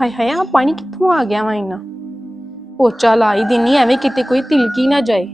ਹਾਏ ਹਾਏ ਆ ਪਾਣੀ ਕਿੱਥੋਂ ਆ ਗਿਆ ਵਾ ਇੰਨਾ? ਪੋਚਾ ਲਾ ਹੀ ਦਿੰਨੀ ਐਵੇਂ ਕਿਤੇ ਕੋਈ ਤਿਲਕੀ ਨਾ ਜਾਏ।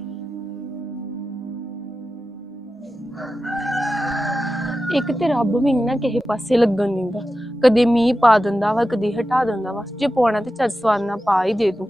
ਇੱਕ ਤੇ ਰੱਬ ਵੀ ਨਾ ਕਿਸੇ ਪਾਸੇ ਲੱਗਣ ਦਿੰਦਾ। ਕਦੇ ਮੀਂਹ ਪਾ ਦਿੰਦਾ ਵਾ, ਕਦੇ ਹਟਾ ਦਿੰਦਾ ਵਾ। ਜੇ ਪਾਉਣਾ ਤੇ ਚੱਜ ਸਵਾਦ ਨਾਲ ਪਾ ਹੀ ਦੇ ਦੂੰ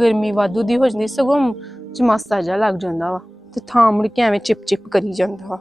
ਗਰਮੀ ਵਾਧੂ ਦੀ ਹੋ ਜਾਂਦੀ, ਸਗੋਂ ਚਮਾਸਾ ਜਾ ਲੱਗ ਜਾਂਦਾ ਵਾ। ਤੇ ਥਾਂ ਮੁੜ ਕੇ ਐਵੇਂ ਚਿਪ ਚਿਪ ਕਰੀ ਜਾਂਦਾ ਵਾ।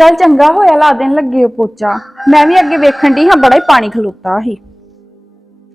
ਚੱਲ ਚੰਗਾ ਹੋਇਆ ਲਾ ਦੇਣ ਲੱਗੇ ਉਹ ਪੋਚਾ। ਮੈਂ ਵੀ ਅੱਗੇ ਵੇਖਣ ਦੀ ਹਾਂ ਬੜਾ ਹੀ ਪਾਣੀ ਖਲੋਤਾ ਸੀ।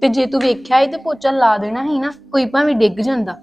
ਤੇ ਜੇ ਤੂੰ ਵੇਖਿਆ ਹੀ ਤੇ ਪੋਚਾ ਲਾ ਦੇਣਾ ਸੀ ਨਾ ਕੋਈ ਭਾਵੇਂ ਡਿੱਗ ਜਾਂਦਾ।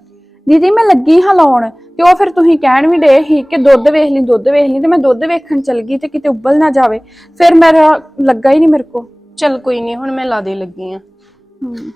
ਦੀਦੀ ਮੈਂ ਲੱਗੀ ਹਾਂ ਲਾਉਣ ਤੇ ਉਹ ਫਿਰ ਤੁਸੀਂ ਕਹਿਣ ਵੀ ਡੇ ਸੀ ਕਿ ਦੁੱਧ ਵੇਖ ਲਈ ਦੁੱਧ ਵੇਖ ਲਈ ਤੇ ਮੈਂ ਦੁੱਧ ਵੇਖਣ ਚਲ ਗਈ ਤੇ ਕਿਤੇ ਉੱਬਲ ਨਾ ਜਾਵੇ। ਫਿਰ ਮੇਰਾ ਲੱਗਾ ਹੀ ਨਹੀਂ ਮੇਰੇ ਕੋ ਚੱਲ ਕੋਈ ਨਹੀਂ ਹੁਣ ਮੈਂ ਲਾ ਦੇ ਲੱਗੀ ਆ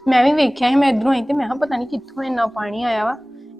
ਮੈਂ ਵੀ ਵੇਖਿਆ ਸੀ ਮੈਂ ਇਧਰੋਂ ਆਈ ਤੇ ਮੈਂ ਕਿਹਾ ਪਤਾ ਨਹੀਂ ਕਿੱਥੋਂ ਇੰਨਾ ਪਾਣੀ ਆਇਆ ਵਾ।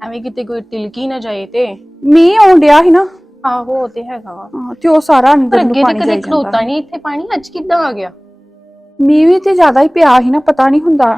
ਐਵੇਂ ਕਿਤੇ ਕੋਈ ਤਿਲਕੀ ਨਾ ਜਾਏ ਤੇ। ਮੀਂਹ ਆਉਣ ਡਿਆ ਸੀ ਨਾ। ਆਹੋ ਉਹ ਤੇ ਹੈਗਾ ਵਾ। ਹਾਂ, ਤੇ ਉਹ ਸਾਰਾ ਪਰ ਅੰਦਰ ਨੂੰ ਅੱਗੇ ਤੇ ਪਾਣੀ ਕਦੇ ਜਾਈ ਜਾਂਦਾ। ਖਲੋਤਾ ਨਹੀਂ ਇੱਥੇ ਪਾਣੀ ਅੱਜ ਕਿੱਦਾਂ ਆ ਗਿਆ? ਮੀਂਹ ਵੀ ਤੇ ਜ਼ਿਆਦਾ ਹੀ ਪਿਆ ਸੀ ਨਾ ਪਤਾ ਨਹੀਂ ਹੁੰਦਾ।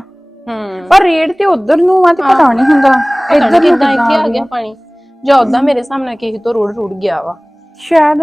ਹੂੰ। ਪਰ ਰੇਡ ਤੇ ਉਧਰ ਨੂੰ ਆ ਤੇ ਪਤਾ ਨਹੀਂ ਹੁੰਦਾ। ਇੱਧਰ ਨੂੰ ਕਿੱਦਾਂ ਇੱਥੇ ਆ ਗਿਆ। ਪਾਣੀ। ਜਾਂ ਉਦਾਂ ਮੇਰੇ ਸਾਹਮਣੇ ਕਿਸੇ ਤੋਂ ਰੋੜ ਰੁੜ ਗਿਆ ਵਾ। ਸ਼ਾਇਦ।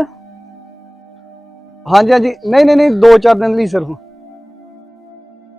ਹਾਂਜੀ ਹਾਂਜੀ। ਨਹੀਂ ਨਹੀਂ ਨਹੀਂ ਦੋ ਚਾਰ ਦਿਨ ਲਈ ਸਿਰਫ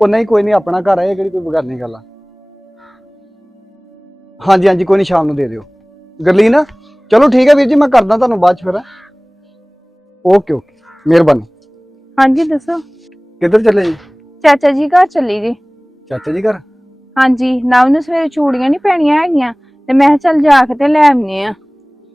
ਉਹ ਨਹੀਂ ਕੋਈ ਨਹੀਂ ਆਪਣਾ ਘਰ ਹੈ ਇਹ ਕਿਹੜੀ ਕੋਈ ਬਗਾਨੀ ਗੱਲ ਆ। ਹਾਂਜੀ ਹਾਂਜੀ ਕੋਈ ਨਹੀਂ ਸ਼ਾਮ ਨੂੰ ਦੇ ਦਿਓ। ਗਰਲੀਨ? ਚਲੋ ਠੀਕ ਹੈ ਵੀਰ ਜੀ ਮੈਂ ਕਰਦਾ ਤੁਹਾਨੂੰ ਬਾਅਦ ਚ ਫਿਰ ਓਕੇ ਓਕੇ ਮਿਹਰਬਾਨੀ। ਹਾਂਜੀ ਦੱਸੋ। ਕਿੱਧਰ ਚੱਲੇ ਜੀ? ਚਾਚਾ ਜੀ ਘਰ ਚੱਲੀ ਜੀ। ਚਾਚਾ ਜੀ ਘਰ? ਹਾਂਜੀ ਨਾ ਉਹਨੂੰ ਸਵੇਰੇ ਚੂੜੀਆਂ ਨਹੀਂ ਪੈਣੀਆਂ ਹੈਗੀਆਂ ਤੇ ਮੈਂ ਕਿਹਾ ਚੱਲ ਜਾ ਕੇ ਤੇ ਲੈ ਆਉਂਦੇ ਆ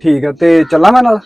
ਠੀਕ ਹੈ ਤੇ ਚੱਲਾਂ ਮੈਂ ਨਾਲ?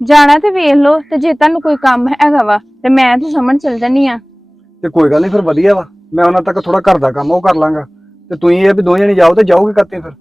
ਜਾਣਾ ਤੇ ਵੇਖ ਲਓ ਤੇ ਜੇ ਤੁਹਾਨੂੰ ਕੋਈ ਕੰਮ ਹੈਗਾ ਵਾ ਤੇ ਮੈਂ ਤੇ ਸਮਝ ਚੱਲ ਜਾਨੀ ਆ ਤੇ ਕੋਈ ਗੱਲ ਨਹੀਂ ਫਿਰ ਵਧੀਆ ਵਾ। ਮੈਂ ਉਹਨਾਂ ਤੱਕ ਥੋੜਾ ਘਰ ਦਾ ਕੰਮ ਉਹ ਕਰ ਲਾਂਗਾ। ਤੇ ਤੁਸੀਂ ਇਹ ਵੀ ਦੋ ਜਣੇ ਜਾਓ ਤੇ ਜਾਓਗੇ ਕਰਤੇ ਫਿਰ?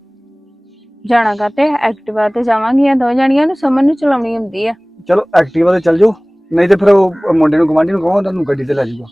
ਜਾਣਾ ਕਰਤੇ ਐਕਟਿਵਾ ਤੇ ਜਾਵਾਂਗੀਆਂ ਦੋ ਜਣੀਆਂ ਨੂੰ ਸਮਝ ਨੂੰ ਚਲਾਉਣੀ ਹੁੰਦੀ ਆ। ਚਲੋ ਐਕਟਿਵਾ ਤੇ ਚੱਲ ਜਾਓ ਨਹੀਂ ਤੇ ਫਿਰ ਉਹ ਮੁੰਡੇ ਨੂੰ ਗਵਾਂਢੀ ਨੂੰ ਕਹੋ ਤੁਹਾਨੂੰ ਗੱਡੀ ਤੇ ਲੈ ਜਾਊਗਾ।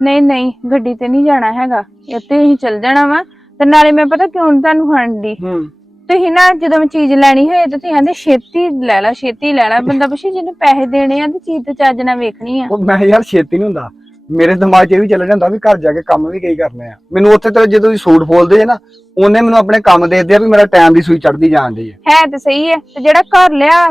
ਨਹੀਂ ਨਹੀਂ ਗੱਡੀ ਤੇ ਨਹੀਂ ਜਾਣਾ ਹੈਗਾ ਇੱਥੇ ਹੀ ਚੱਲ ਜਾਣਾ ਵਾ ਤੇ ਨਾਲੇ ਮੈਂ ਪਤਾ ਕਿਉਂ ਨੀ ਤੁਹਾਨੂੰ ਹੰਡੀ ਹੂੰ। ਤੁਸੀਂ ਨਾ ਜਦੋਂ ਮੈਂ ਚੀਜ਼ ਲੈਣੀ ਹੋਏ ਤੇ ਤੁਸੀਂ ਕਹਿੰਦੇ ਛੇਤੀ ਲੈ ਲੈ ਛੇਤੀ ਲੈ ਲੈ ਬੰਦਾ ਪੁੱਛੇ ਜਿਹਨੂੰ ਪੈਸੇ ਦੇਣੇ ਆ ਤੇ ਚੀਜ਼ ਤੇ ਚੱਜ ਨਾਲ ਵੇਖਣੀ ਆ। ਉਹ ਮੈਂ ਯਾਰ ਛੇਤੀ ਨਹੀਂ ਹੁੰਦਾ। ਮੇਰੇ ਦਿਮਾਗ 'ਚ ਇਹ ਵੀ ਚੱਲ ਜਾਂਦਾ ਵੀ ਘਰ ਜਾ ਕੇ ਕੰਮ ਵੀ ਕਈ ਕਰਨੇ ਆ। ਮੈਨੂੰ ਉੱਥੇ ਤੇ ਜਦੋਂ ਸੂਟ ਫੋਲਦੇ ਜੇ ਨਾ ਉਹਨੇ ਮੈਨੂੰ ਆਪਣੇ ਕੰਮ ਦੇਖਦੇ ਆ ਵੀ ਮੇਰਾ ਟਾਈਮ ਦੀ ਸੂਈ ਚੜਦੀ ਜਾਣ ਦੀ ਹੈ ਹੈ ਤੇ ਸਹੀ ਹੈ ਤੇ ਜਿਹੜਾ ਘਰ ਲਿਆ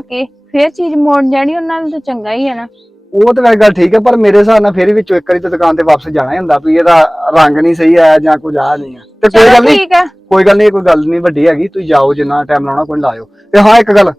ਕੇ ਫੇਰ ਚੀਜ਼ ਮੋੜ ਜਾਣੀ ਉਹਨਾਂ ਨੂੰ ਤਾਂ ਚੰਗਾ ਹੀ ਹੈ ਨਾ। ਉਹ ਤਾਂ ਵੈਸੇ ਗੱਲ ਠੀਕ ਹੈ ਪਰ ਮੇਰੇ ਹਿਸਾਬ ਨਾਲ ਫਿਰ ਵਿੱਚੋਂ ਇੱਕ ਵਾਰੀ ਤੇ ਦੁਕਾਨ ਤੇ ਵਾਪਸ ਜਾਣਾ ਹੀ ਹੁੰਦਾ ਵੀ ਇਹਦਾ ਰੰਗ ਨਹੀਂ ਸਹੀ ਆਇਆ ਜਾਂ ਕੁਝ ਆ ਨਹੀਂ ਆ। ਤੇ ਕੋਈ ਚਲੋ ਗੱਲ ਨਹੀਂ ਠੀਕ ਆ। ਕੋਈ ਗੱਲ ਨਹੀਂ ਕੋਈ ਗੱਲ ਨਹੀਂ ਵੱਡੀ ਹੈਗੀ ਤੁਸੀਂ ਜਾਓ ਜਿੰਨਾ ਟਾਈਮ ਲਾਉਣਾ ਕੋਈ ਲਾਇਓ। ਤੇ ਹਾਂ ਇੱਕ ਗੱਲ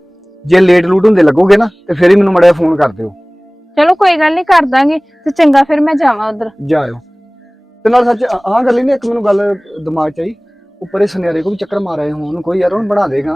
ਜੇ ਲੇਟ ਲੂਟ ਹੁੰਦੇ ਲੱਗੋਗੇ ਨਾ ਤੇ ਫਿਰ ਹੀ ਮੈਨੂੰ ਮੜਿਆ ਫੋਨ ਕਰ ਦਿਓ। ਚਲੋ ਕੋਈ ਗੱਲ ਨਹੀਂ ਕਰ ਦਾਂਗੇ ਤੇ ਚੰਗਾ ਫਿਰ ਮੈਂ ਜਾਵਾਂ ਉਧਰ। ਜਾਇਓ। ਤੇ ਨਾਲ ਸੱਚ ਆਹ ਗੱਲ ਹੀ ਨਹੀਂ ਇੱਕ ਮੈਨੂੰ ਗੱਲ ਦਿਮਾਗ 'ਚ ਆਈ ਉੱਪਰ ਸੁਨਿਆਰੇ ਕੋ ਵੀ ਚੱਕਰ ਮਾਰਿਆ ਹੋਣ ਕੋਈ ਯਾਰ ਉਹਨੂੰ ਬਣਾ ਦੇਗਾ।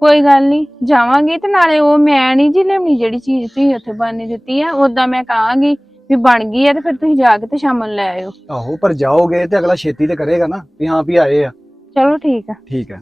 ਕੋਈ ਗੱਲ ਨਹੀਂ ਜਾਵਾਂਗੇ ਤੇ ਨਾਲੇ ਉਹ ਮੈਂ ਨਹੀਂ ਜੀ ਲੈਣੀ ਜਿਹੜੀ ਚੀਜ਼ ਤੁਸੀਂ ਉੱਥੇ ਬਾਨੀ ਦਿੱਤੀ ਆ ਉਦਾਂ ਮੈਂ ਕਹਾਂਗੀ ਵੀ ਬਣ ਗਈ ਆ ਤੇ ਫਿਰ ਤੁਸੀਂ ਜਾ ਕੇ ਤੇ ਸ਼ਾਮ ਨੂੰ ਲੈ ਆਇਓ। ਆਹੋ ਪਰ ਜਾਓਗੇ ਤੇ ਅਗਲਾ ਛੇਤੀ ਤੇ ਕਰੇਗਾ ਨਾ ਵੀ ਹਾਂ ਵੀ ਆਏ ਆ। ਚਲੋ ਠੀਕ ਆ। ਠੀਕ ਹੈ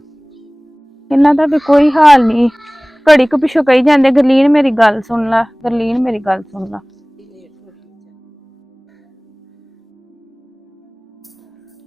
ਇਹਨਾਂ ਦਾ ਵੀ ਕੋਈ ਹਾਲ ਨਹੀਂ ਘੜੀ ਕੁ ਪਿੱਛੋਂ ਕਹੀ ਜਾਂਦੇ ਗਰਲੀਨ ਮੇਰੀ ਗੱਲ ਸੁਣ ਲਾ ਗਰਲੀਨ ਮੇਰੀ ਗੱਲ ਸੁਣ ਲਾ।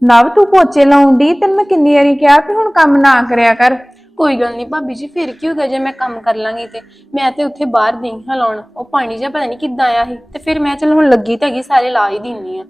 ਨਵ ਤੂੰ ਪੋਚੇ ਲਾਉਂਦੀ ਤੈਨੂੰ ਮੈਂ ਕਿੰਨੀ ਵਾਰੀ ਕਿਹਾ ਕਿ ਹੁਣ ਕੰਮ ਨਾ ਕਰਿਆ ਕਰ। ਕੋਈ ਗੱਲ ਨਹੀਂ ਭਾਬੀ ਜੀ ਫਿਰ ਕੀ ਹੋਗਾ ਜੇ ਮੈਂ ਕੰਮ ਕਰ ਲਾਂਗੀ ਤੇ? ਮੈਂ ਤੇ ਉੱਥੇ ਬਾਹਰ ਗਈ ਹਾਂ ਲਾਉਣ ਉਹ ਪਾਣੀ ਜਿਹਾ ਪਤਾ ਨਹੀਂ ਕਿੱਦਾਂ ਆਇਆ ਸੀ। ਤੇ ਫਿਰ ਮੈਂ ਚਲ ਹੁਣ ਲੱਗੀ ਤਾਂ ਹੈਗੀ ਸਾਰੇ ਲਾ ਹੀ ਦਿੰਨੀ ਆ।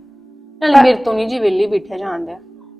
ਨਾਲੇ ਮੇਰੇ ਤੋਂ ਨਹੀਂ ਜੀ ਵਿਹਲੀ ਬੈਠਿਆ ਜਾਂਦਿਆ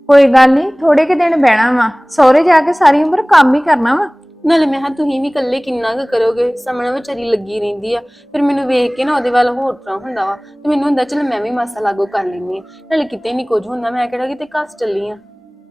ਕੋਈ ਗੱਲ ਨਹੀਂ ਥੋੜੇ ਕਿ ਦਿਨ ਬਹਿਣਾ ਵਾ। ਸਹੁਰੇ ਜਾ ਕੇ ਸਾਰੀ ਉਮਰ ਕੰਮ ਹੀ ਕਰਨਾ ਵਾ। ਨਾਲੇ ਮੈਂ ਹਾਂ ਤੁਸੀਂ ਵੀ ਇਕੱਲੇ ਕਿੰਨਾ ਕੁ ਕਰੋਗੇ? ਸਾਹਮਣੇ ਵਿਚਾਰੀ ਲੱਗੀ ਰਹਿੰਦੀ ਆ। ਫਿਰ ਮੈਨੂੰ ਵੇਖ ਕੇ ਨਾ ਉਹਦੇ ਵੱਲ ਹੋਰ ਤਰ੍ਹਾਂ ਹੁੰਦਾ ਵਾ। ਤੇ ਮੈਨੂੰ ਹੁੰਦਾ ਚਲ ਮੈਂ ਵੀ ਮਾਸਾ ਲਾਗੋ ਕਰ ਲੈਣੀ ਆ। ਨਾਲੇ ਕਿਤੇ ਨਹੀਂ ਕੁਝ ਹੁੰਦਾ ਮੈਂ ਕਿਹੜਾ ਕਿਤੇ ਘਸ ਚੱਲੀ ਆ।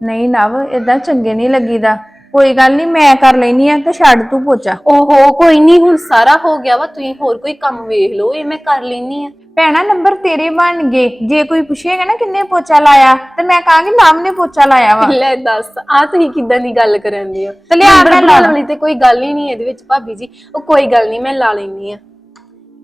ਨਹੀਂ ਨਵ ਇਦਾਂ ਚੰਗੇ ਨਹੀਂ ਲੱਗੀਦਾ। ਕੋਈ ਗੱਲ ਨਹੀਂ ਮੈਂ ਕਰ ਲੈਨੀ ਆ ਤੇ ਛੱਡ ਤੂੰ ਪੋਚਾ। ਓਹੋ ਕੋਈ ਨਹੀਂ ਹੁਣ ਸਾਰਾ ਹੋ ਗਿਆ ਵਾ। ਤੁਸੀਂ ਹੋਰ ਕੋਈ ਕੰਮ ਵੇਖ ਲਓ ਇਹ ਮੈਂ ਕਰ ਲੈਣੀ ਆ। ਭੈਣਾ ਨੰਬਰ ਤੇਰੇ ਬਣ ਗਏ। ਜੇ ਕੋਈ ਪੁੱਛੇਗਾ ਨਾ ਕਿੰਨੇ ਪੋਚਾ ਲਾਇਆ ਤੇ ਮੈਂ ਕਹਾਂਗੀ ਨਾਮ ਨੇ ਪੋਚਾ ਲਾਇਆ ਵਾ। ਲੈ ਦੱਸ ਆ ਤੁਸੀਂ ਕਿੱਦਾਂ ਦੀ ਗੱਲ ਕਰਨ ਦੀ ਹੋ? ਤੇ ਲਿਆ ਮੈਂ ਲਾ। ਵਾਲੀ ਤੇ ਕੋਈ ਗੱਲ ਹੀ ਨਹੀਂ ਇਹਦੇ ਵਿੱਚ ਭਾਬੀ ਜੀ। ਉਹ ਕੋਈ ਗੱਲ ਨਹੀਂ ਮੈਂ ਲਾ ਲੈਣੀ ਆ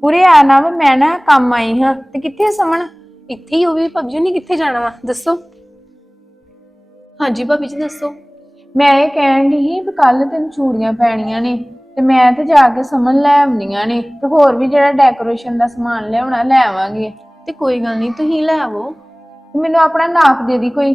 ਪੂਰੇ ਆ ਨਾ ਮੈਂ ਨਾ ਕੰਮ ਆਈ ਹਾਂ। ਤੇ ਕਿੱਥੇ ਸਮਣ ਇੱਥੇ ਹੀ ਉਹ ਵੀ ਭਾਬੀ ਜੀ ਨਹੀਂ ਕਿੱਥੇ ਜਾਣਾ ਵਾ? ਦੱਸੋ। ਹਾਂਜੀ ਭਾਬੀ ਜੀ ਦੱਸੋ। ਮੈਂ ਇਹ ਕਹਿਣ ਦੀ ਸੀ ਵੀ ਕੱਲ ਤੈਨੂੰ ਚੂੜੀਆਂ ਪੈਣੀਆਂ ਨੇ। ਤੇ ਮੈਂ ਤੇ ਜਾ ਕੇ ਸਮਨ ਲੈ ਆਉਂਦੀਆਂ ਨੇ ਤੇ ਹੋਰ ਵੀ ਜਿਹੜਾ ਡੈਕੋਰੇਸ਼ਨ ਦਾ ਸਮਾਨ ਲਿਆਉਣਾ ਲੈ ਆਵਾਂਗੇ। ਤੇ ਕੋਈ ਗੱਲ ਨਹੀਂ ਤੁਸੀਂ ਲੈ ਆਵੋ। ਤੇ ਮੈਨੂੰ ਆਪਣਾ ਨਾਪ ਦੇ ਦੀ ਕੋਈ।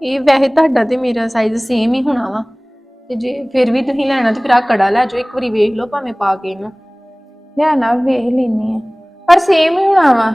ਇਹ ਵੈਸੇ ਤੁਹਾਡਾ ਤੇ ਮੇਰਾ ਸਾਈਜ਼ ਸੇਮ ਹੀ ਹੋਣਾ ਵਾ। ਤੇ ਜੇ ਫਿਰ ਵੀ ਤੁਸੀਂ ਲੈਣਾ ਤੇ ਫਿਰ ਆ ਕੜਾ ਲੈ ਜਾਓ ਇੱਕ ਵਾਰੀ ਵੇਖ ਲਓ ਭਾਵੇਂ ਪਾ ਕੇ ਇਹਨੂੰ। ਲਿਆਣਾ ਵੇਖ ਲੈਣੀ ਆ ਪਰ ਸੇਮ ਹੀ ਹੋਣਾ ਵਾ।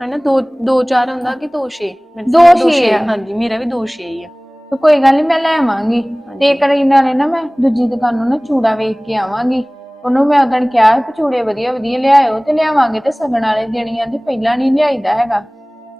ਹਨਾ ਦੋ ਦੋ ਚਾਰ ਹੁੰਦਾ ਕਿ ਦੋ ਛੇ? ਮੇਰੇ ਦੋ ਛੇ ਆ। ਹਾਂਜੀ ਮੇਰਾ ਵੀ ਦੋ ਛੇ ਹੀ ਆ। ਤੇ ਕੋਈ ਗੱਲ ਨਹੀਂ ਮੈਂ ਲੈ ਆਵਾਂਗੀ। ਤੇ ਇੱਕ ਵਾਰੀ ਨਾਲੇ ਨਾ ਮੈਂ ਦੂਜੀ ਦੁਕਾਨੋਂ ਨਾ ਚੂੜਾ ਵੇਖ ਕੇ ਆਵਾਂਗੀ। ਉਹਨੂੰ ਮੈਂ ਉਦੋਂ ਕਿਹਾ ਕਿ ਚੂੜੇ ਵਧੀਆ ਵਧੀਆ ਲਿਆਇਓ ਤੇ ਲਿਆਵਾਂਗੇ ਤੇ ਸਗਣ ਵਾਲੇ ਦੇਣੀਆਂ ਤੇ ਪਹਿਲਾਂ ਨਹੀਂ ਲਿਆਈਦਾ ਹੈਗਾ।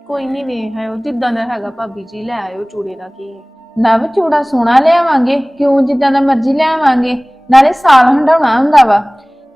ਕੋਈ ਨਹੀਂ ਵੇਖ ਆਇਓ ਜਿੱਦਾਂ ਦਾ ਹੈਗਾ ਭਾਬੀ ਜੀ ਲੈ ਆਇਓ ਚੂੜੇ ਦਾ ਕੀ। ਹੈ। ਨਵ ਚੂੜਾ ਸੋਹਣਾ ਲਿਆਵਾਂਗੇ ਕਿਉਂ ਜਿੱਦਾਂ ਦਾ ਮਰਜ਼ੀ ਲਿਆਵਾਂਗੇ ਨਾਲੇ ਸਾਲ ਹੰਡਾਉਣਾ ਹੁੰਦਾ ਵਾ।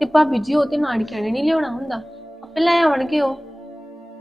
ਤੇ ਭਾਬੀ ਜੀ ਉਹ ਤੇ ਨਾਨਕਿਆਂ ਨੇ ਨਹੀਂ ਲਿਆਉਣਾ ਹੁੰਦਾ ਆਪੇ ਲੈ ਆਉਣਗੇ ਉਹ।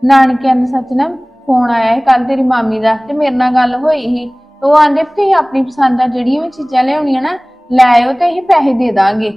ਨਾਨਕਿਆਂ ਦੇ ਸੱਚ ਨਾ ਫੋਨ ਆਇਆ ਸੀ ਕੱਲ ਤੇਰੀ ਮਾਮੀ ਦਾ ਤੇ ਮੇਰੇ ਨਾਲ ਗੱਲ ਹੋਈ ਸੀ। ਉਹ ਆਂਦੇ ਵੀ ਤੁਸੀਂ ਆਪਣੀ ਪਸੰਦ ਦਾ ਜਿਹੜੀਆਂ ਵੀ ਚੀਜ਼ਾਂ ਲਿਆਉਣੀਆਂ ਨਾ ਲੈ ਆਇਓ ਤੇ ਅਸੀਂ ਪੈਸੇ ਦੇ ਦਾਂਗੇ।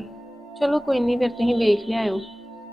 ਚਲੋ ਕੋਈ ਨਹੀਂ ਫਿਰ ਤੁਸੀਂ ਵੇਖ ਲਿਆਇਓ।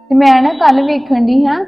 ਤੇ ਮੈਂ ਨਾ ਕੱਲ ਵੇਖਣ ਦੀ ਹਾਂ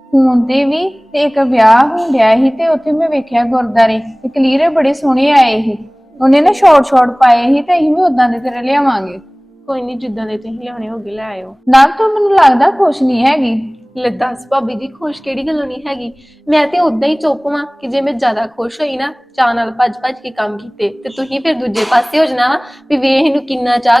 ਫੋਨ ਤੇ ਵੀ ਤੇ ਇੱਕ ਵਿਆਹ ਹੋਣ ਡਿਆ ਸੀ ਤੇ ਉੱਥੇ ਮੈਂ ਵੇਖਿਆ ਗੁਰਦਾਰੇ ਤੇ ਕਲੀਰੇ ਬੜੇ ਸੋਹਣੇ ਆਏ ਸੀ। ਉਹਨੇ ਨਾ ਸ਼ਾਰਟ ਸ਼ਾਰਟ ਪਾਏ ਸੀ ਤੇ ਅਸੀਂ ਵੀ ਉਦਾਂ ਦੇ ਤੇਰੇ ਲਿਆਵਾਂਗੇ। ਕੋਈ ਨਹੀਂ ਜਿੱਦਾਂ ਦੇ ਤੁਸੀਂ ਲਿਆਉਣੇ ਹੋਗੇ ਲੈ ਆਇਓ। ਨਾ ਤੂੰ ਮੈਨੂੰ ਲੱਗਦਾ ਖੁਸ਼ ਨਹੀਂ ਹੈਗੀ। ਲੈ ਦੱਸ ਭਾਬੀ ਜੀ, ਖੁਸ਼ ਕਿਹੜੀ ਗੱਲੋਂ ਨਹੀਂ ਹੈਗੀ? ਮੈਂ ਤੇ ਉਦਾਂ ਹੀ ਚੁੱਪ ਵਾਂ ਕਿ ਜੇ ਮੈਂ ਜ਼ਿਆਦਾ ਖੁਸ਼ ਹੋਈ ਨਾ ਚਾਹ ਨਾਲ ਭੱਜ ਭੱਜ ਕੇ ਕੰਮ ਕੀਤੇ ਤੇ ਤੁਸੀਂ ਫਿਰ ਦੂਜੇ ਪਾਸੇ ਹੋ ਜਾਣਾ ਵਾ ਵੀ ਵੇਖ ਇਹਨੂੰ ਕਿੰਨਾ ਚਾਹ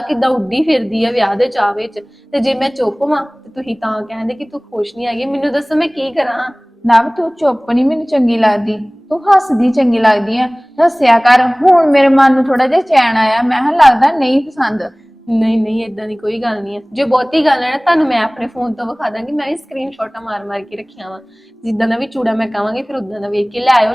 ਕਿੱਦਾਂ ਉੱਡੀ ਫਿਰਦੀ ਆ ਵਿਆਹ ਦੇ ਚਾਹ ਵਿੱਚ। ਤੇ ਜੇ ਮੈਂ ਚੁੱਪ ਵਾਂ ਤੇ ਤੁਸੀਂ ਤਾਂ ਕਹਿੰਦੇ ਕਿ ਤੂੰ ਖੁਸ਼ ਨਹੀਂ ਹੈਗੀ। ਮੈਨੂੰ ਦੱਸੋ ਮੈਂ ਕੀ ਕਰਾਂ? ਨਵ ਤੂੰ ਚੁੱਪ ਨਹੀਂ ਮੈਨੂੰ ਚੰਗੀ ਲੱਗਦੀ। ਤੂੰ ਹੱਸਦੀ ਚੰਗੀ ਲੱਗਦੀ ਆ। ਹੱਸਿਆ ਕਰ। ਹੁਣ ਮੇਰੇ ਮਨ ਨੂੰ ਥੋੜਾ ਜਿਹਾ ਚੈਨ ਆਇਆ। ਮੈਂ ਕਿਹਾ ਲੱਗਦਾ ਨਹੀਂ ਪਸੰਦ। ਨਹੀਂ ਨਹੀਂ ਇਦਾਂ ਦੀ ਕੋਈ ਗੱਲ ਨਹੀਂ ਹੈ। ਜੇ ਬਹੁਤੀ ਗੱਲ ਹੈ ਨਾ ਤੁਹਾਨੂੰ ਮੈਂ ਆਪਣੇ ਫੋਨ ਤੋਂ ਵਿਖਾ ਦਾਂਗੀ ਮੈਂ ਵੀ ਸਕਰੀਨਸ਼ਾਟਾਂ ਮਾਰ ਮਾਰ ਕੇ ਰੱਖੀਆਂ ਵਾ। ਜਿੱਦਾਂ ਦਾ ਵੀ ਚੂੜਾ ਮੈਂ ਕਹਾਂਗੀ ਫਿਰ ਉਦਾਂ ਦਾ ਵੇਖ ਕੇ ਲੈ ਆਇਓ।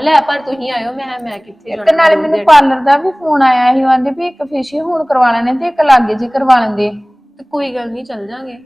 ਲੈ ਪਰ ਤੁਸੀਂ ਆਇਓ ਮੈਂ ਮੈਂ ਕਿੱਥੇ ਤੇ ਨਾਲੇ ਮੈਨੂੰ ਪਾਰਲਰ ਦਾ ਵੀ ਫੋਨ ਆਇਆ ਸੀ ਉਹ ਆਂਦੇ ਵੀ ਇੱਕ ਫੇਸ਼ੀਅਲ ਹੁਣ ਕਰਵਾ ਲੈਣੇ ਤੇ ਇੱਕ ਲਾਗੇ ਜੇ ਕਰਵਾ ਲੈਂਦੇ। ਤੇ ਕੋਈ ਗੱਲ ਨਹੀਂ ਚੱਲ ਜਾਾਂਗੇ।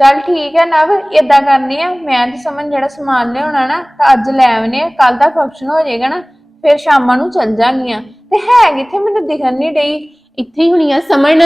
ਚੱਲ ਠੀਕ ਹੈ ਨਵ ਏਦਾਂ ਕਰਨੀ ਆ। ਮੈਂ ਤੇ ਸਮਝ ਜਿਹੜਾ ਸਮਾਨ ਲਿਆਉਣਾ ਨਾ ਤਾਂ ਅੱਜ ਲੈ ਆਵਨੇ ਆ ਕੱਲ ਦਾ ਫੰਕਸ਼ਨ ਹੋ ਜਾਏਗਾ ਨਾ ਫਿਰ ਸ਼ਾਮਾਂ ਨੂੰ ਚੱਲ ਜਾਣਗੀਆਂ ਤੇ ਹੈ ਕਿੱਥੇ? ਮੈਨੂੰ ਦਿਖਣ ਨਹੀਂ ਡਈ। ਇੱਥੇ ਹੀ ਹੋਣੀ ਆ ਸਮਣ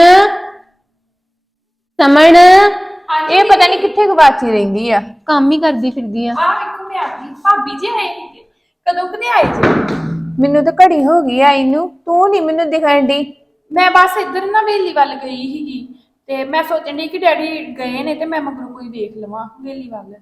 ਸਮਣ ਇਹ ਪਤਾ ਨਹੀਂ ਕਿੱਥੇ ਗਵਾਚੀ ਰਹਿੰਦੀ ਆ। ਕੰਮ ਹੀ ਕਰਦੀ ਫਿਰਦੀ ਆ। ਆ ਵੇਖੋ ਮੈਂ ਆ ਗਈ ਭਾਬੀ ਜੀ ਆਏ ਸੀਗੇ ਕਦੋਂ ਕਦੇ ਆਏ ਜੀ? ਮੈਨੂੰ ਤਾਂ ਘੜੀ ਹੋ ਗਈ ਆਈ ਨੂੰ ਤੂੰ ਨਹੀਂ ਮੈਨੂੰ ਦਿਖਣ ਡਈ। ਮੈਂ ਬਸ ਇੱਧਰ ਨਾ ਵੇਲੀ ਵੱਲ ਗਈ ਸੀਗੀ ਤੇ ਮੈਂ ਸੋਚਣ ਡਈ ਕਿ ਡੈਡੀ ਗਏ ਨੇ ਤੇ ਮੈਂ ਮਗਰੋਂ ਕੋਈ ਵੇਖ ਲਵਾਂ ਵੇਲੀ ਵੱਲ।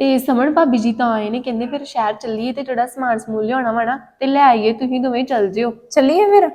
ਤੇ ਸਮਣ ਭਾਬੀ ਜੀ ਤਾਂ ਆਏ ਨੇ ਕਹਿੰਦੇ ਫਿਰ ਸ਼ਹਿਰ ਚੱਲੀਏ ਤੇ ਜਿਹੜਾ ਸਮਾਨ ਸਮੂਨ ਲਿਆਉਣਾ ਵਾ ਨਾ ਤੇ ਲੈ ਆਈਏ ਤੁਸੀਂ ਦੋਵੇਂ ਚੱਲ ਜਿਓ। ਚੱਲੀਏ ਫਿਰ?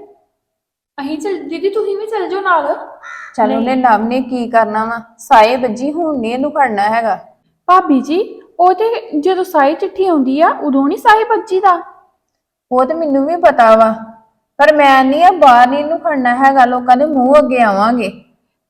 ਅਹੀਂ ਚੱਲ ਦੀਦੀ ਤੁਸੀਂ ਵੀ ਚੱਲ ਜਾਓ ਨਾਲ। ਚੱਲ ਉਹਨੇ ਨਵ ਨੇ ਕੀ ਕਰਨਾ ਵਾ? ਸਾਏ ਵੱਜੀ ਹੁਣ ਨਹੀਂ ਇਹਨੂੰ ਖੜਨਾ ਹੈਗਾ। ਭਾਬੀ ਜੀ ਉਹ ਤੇ ਜਦੋਂ ਸਾਈ ਚਿੱਠੀ ਆਉਂਦੀ ਆ ਉਦੋਂ ਨਹੀਂ ਸਾਈ ਬੱਜੀ ਦਾ ਉਹ ਤੇ ਮੈਨੂੰ ਵੀ ਪਤਾ ਵਾ ਪਰ ਮੈਂ ਨਹੀਂ ਆ ਬਾਹਰ ਨਹੀਂ ਇਹਨੂੰ ਖੜਨਾ ਹੈਗਾ ਲੋਕਾਂ ਦੇ ਮੂੰਹ ਅੱਗੇ ਆਵਾਂਗੇ।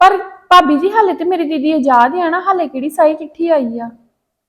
ਪਰ ਭਾਬੀ ਜੀ ਹਾਲੇ ਤੇ ਮੇਰੀ ਦੀਦੀ ਆਜ਼ਾਦ ਆ ਨਾ ਹਾਲੇ ਕਿਹੜੀ ਸਾਈ ਚਿੱਠੀ ਆਈ ਆ?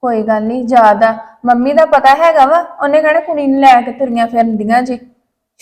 ਕੋਈ ਗੱਲ ਨਹੀਂ ਜ਼ਿਆਦਾ ਮੰਮੀ ਦਾ ਪਤਾ ਹੈਗਾ ਵਾ ਉਹਨੇ ਕਹਿਣਾ ਕੁੜੀ ਨੂੰ ਲੈ ਕੇ ਤੁਰੀਆਂ ਫਿਰਦੀਆਂ ਜੀ।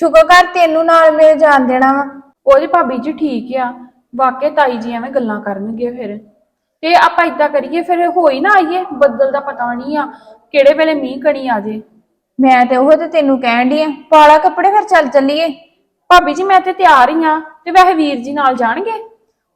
ਸ਼ੁਕਰ ਕਰ ਤੈਨੂੰ ਨਾਲ ਮੇਰੇ ਜਾਣ ਦੇਣਾ ਵਾ। ਉਹਦੀ ਭਾਬੀ ਜੀ ਠੀਕ ਆ। ਵਾਕਿਆ ਤਾਈ ਜੀ ਐਵੇਂ ਗੱਲਾਂ ਕਰਨਗੇ ਫਿਰ। ਤੇ ਆਪਾਂ ਇਦਾਂ ਕਰੀਏ ਫਿਰ ਹੋਈ ਨਾ ਆਈਏ? ਬੱਦਲ ਦਾ ਪਤਾ ਨਹੀਂ ਆ ਕਿਹੜੇ ਵੇਲੇ ਮੀਂਹ ਕਣੀ ਆ ਜੇ। ਮੈਂ ਤੇ ਉਹ ਤੇ ਤੈਨੂੰ ਕਹਿਣ ਡਈ ਆ ਪਾਲਾ ਕੱਪੜੇ ਫਿਰ ਚੱਲ ਚੱਲੀਏ। ਭਾਬੀ ਜੀ ਮੈਂ ਤੇ ਤਿਆਰ ਹੀ ਆ ਤੇ ਵੈਸੇ ਵੀਰ ਜੀ ਨਾਲ ਜਾਣਗੇ?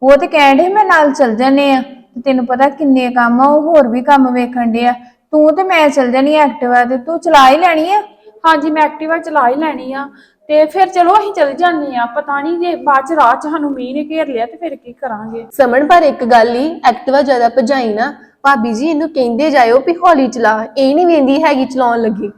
ਉਹ ਤੇ ਕਹਿਣ ਡੇ ਮੈਂ ਨਾਲ ਚੱਲ ਜਾਂਦੇ ਆ। ਤੇ ਤੈਨੂੰ ਪਤਾ ਕਿੰਨੇ ਕੰਮ ਆ ਉਹ ਹੋਰ ਵੀ ਕੰਮ ਵੇਖਣ ਡੇ ਆ। ਤੂੰ ਤੇ ਮੈਂ ਚੱਲ ਜਾਣੀ ਐਕਟਿਵਾ ਤੇ ਤੂੰ ਚਲਾ ਹੀ ਲੈਣੀ ਆ। ਹਾਂਜੀ ਮੈਂ ਐਕਟਿਵਾ ਚਲਾ ਹੀ ਲੈਣੀ ਆ। ਤੇ ਫਿਰ ਚਲੋ ਅਸੀਂ ਚੱਲ ਜਾਂਦੇ ਆ। ਪਤਾ ਨਹੀਂ ਜੇ ਬਾਅਦ ਚ ਰਾਹ ਚ ਸਾਨੂੰ ਮੀਂਹ ਨੇ ਘੇਰ ਲਿਆ ਤੇ ਫਿਰ ਕੀ ਕਰਾਂਗੇ। ਸਮਣ ਪਰ ਇੱਕ ਗੱਲ ਹੀ ਐਕਟਿਵਾ ਜ਼ਿਆਦਾ ਭਜਾਈ ਨਾ। ਭਾਬੀ ਜੀ ਇਹਨੂੰ ਕਹਿੰਦੇ ਜਾਇਓ ਵੀ ਹੌਲੀ ਚਲਾ। ਇਹ ਨਹੀਂ ਵੇਂਦੀ ਹੈਗੀ ਚਲਾਉਣ ਲੱਗੀ।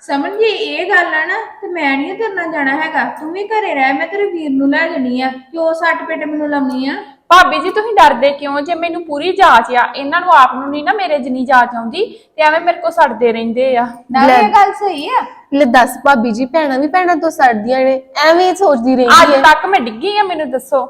ਸਮਝ ਜੇ ਇਹ ਗੱਲ ਆ ਨਾ ਤੇ ਮੈਂ ਨਹੀਂ ਤੇਰੇ ਨਾਲ ਜਾਣਾ ਹੈਗਾ। ਤੂੰ ਵੀ ਘਰੇ ਰਹਿ ਮੈਂ ਤੇਰੇ ਵੀਰ ਨੂੰ ਲੈ ਜਾਣੀ ਆ। ਕਿਉਂ ਸੱਟ ਪੇਟ ਮੈਨੂੰ ਲਾਉਣੀ ਆ? ਭਾਬੀ ਜੀ ਤੁਸੀਂ ਡਰਦੇ ਕਿਉਂ? ਜੇ ਮੈਨੂੰ ਪੂਰੀ ਜਾਂਚ ਆ ਇਹਨਾਂ ਨੂੰ ਆਪ ਨੂੰ ਨਹੀਂ ਨਾ ਮੇਰੇ ਜਿੰਨੀ ਜਾਂਚ ਆਉਂਦੀ ਤੇ ਐਵੇਂ ਮੇਰੇ ਕੋ ਸੜਦੇ ਰਹਿੰਦੇ ਆ। ਨਾ। ਇਹ ਗੱਲ ਸਹੀ ਆ। ਲੈ ਦੱਸ ਭਾਬੀ ਜੀ ਭੈਣਾਂ ਵੀ ਭੈਣਾਂ ਤੋਂ ਸੜਦੀਆਂ ਨੇ ਐਵੇਂ ਸੋਚਦੀ ਰਹਿੰਦੀ ਅੱਜ ਹੈ। ਤੱਕ ਮੈਂ ਡਿੱਗੀ ਆ ਮੈਨੂੰ ਦੱਸੋ।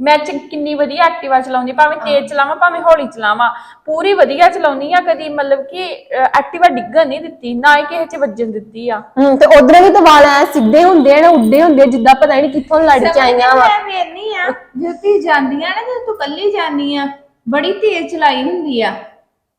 ਮੈਂ ਚ ਕਿੰਨੀ ਵਧੀਆ ਐਕਟਿਵਾ ਚਲਾਉਂਦੀ ਭਾਵੇਂ ਤੇਜ਼ ਚਲਾਵਾਂ ਭਾਵੇਂ ਹੌਲੀ ਚਲਾਵਾਂ। ਪੂਰੀ ਵਧੀਆ ਚਲਾਉਂਦੀ ਆ ਕਦੀ ਮਤਲਬ ਕਿ ਐਕਟਿਵਾ ਡਿੱਗਣ ਨਹੀਂ ਦਿੱਤੀ ਨਾ ਹੀ ਕਿਸੇ 'ਚ ਵੱਜਣ ਦਿੱਤੀ ਆ। ਹੂੰ ਤੇ ਉਧਰ ਵੀ ਤਾਂ ਵਾਲ ਐ ਸਿੱਧੇ ਹੁੰਦੇ ਨੇ ਉੱਡੇ ਹੁੰਦੇ ਆ, ਜਿੱਦਾਂ ਪਤਾ ਨਹੀਂ ਕਿੱਥੋਂ ਲੜ ਕੇ ਆਈਆਂ ਵਾ। ਮੈਂ ਵੇਖਨੀ ਆ। ਜੇ ਤੀ ਜਾਂਦੀਆਂ ਨਾ ਜੇ ਤੂੰ ਕੱਲੀ ਜਾਂਦੀ ਆ ਬੜੀ ਤੇਜ਼ ਚਲਾਈ ਹੁੰਦੀ ਆ।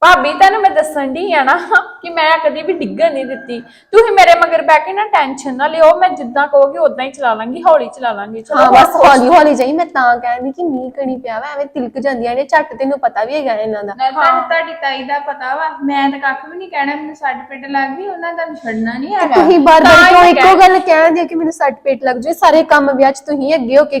ਭਾਬੀ ਤੈਨੂੰ ਮੈਂ ਦੱਸਣ ਦੀ ਆ ਨਾ ਕਿ ਮੈਂ ਕਦੀ ਵੀ ਡਿੱਗਣ ਨਹੀਂ ਦਿੱਤੀ। ਤੁਸੀਂ ਮੇਰੇ ਮਗਰ ਬੈ ਕੇ ਨਾ ਟੈਨਸ਼ਨ ਨਾ ਲਿਓ ਮੈਂ ਜਿੱਦਾਂ ਕਹੋਗੇ ਉਦਾਂ ਹੀ ਚਲਾ ਲਾਂਗੀ ਹੌਲੀ ਚਲਾ ਲਾਂਗੀ। ਹਾਂ ਚਲੋ ਬਸ ਹੌਲੀ ਹੌਲੀ ਜਾਈ ਮੈਂ ਤਾਂ ਕਹਿੰਦੀ ਕਿ ਮੀਂਹ ਕਣੀ ਪਿਆ ਵਾ ਐਵੇਂ ਤਿਲਕ ਜਾਂਦੀਆਂ ਨੇ ਝੱਟ ਤੈਨੂੰ ਪਤਾ ਵੀ ਹੈਗਾ ਇਹਨਾਂ ਦਾ। ਨਾ ਤੁਹਾਨੂੰ ਤੁਹਾਡੀ ਤਾਈ ਦਾ ਪਤਾ ਵਾ ਮੈਂ ਤਾਂ ਕੱਖ ਵੀ ਨਹੀਂ ਕਹਿਣਾ ਮੈਨੂੰ ਸੱਟ ਪੇਟ ਲੱਗ ਗਈ ਉਹਨਾਂ ਦਾ ਛੱਡਣਾ ਨਹੀਂ ਹੈਗਾ। ਤੁਸੀਂ ਬਾਰ ਤਾਂ ਬਾਰ ਹੀ ਕਿਉਂ ਮੈਂ ਇੱਕੋ ਗੱਲ ਕਹਿੰਦੇ ਆ ਕਿ ਮੈਨੂੰ ਸੱਟ ਪੇਟ ਲੱਗ ਜਾਏ ਸਾਰੇ ਕੰਮ ਵਿਆਹ ਚ ਤੁਸੀਂ ਅੱਗੇ ਹੋ ਕੇ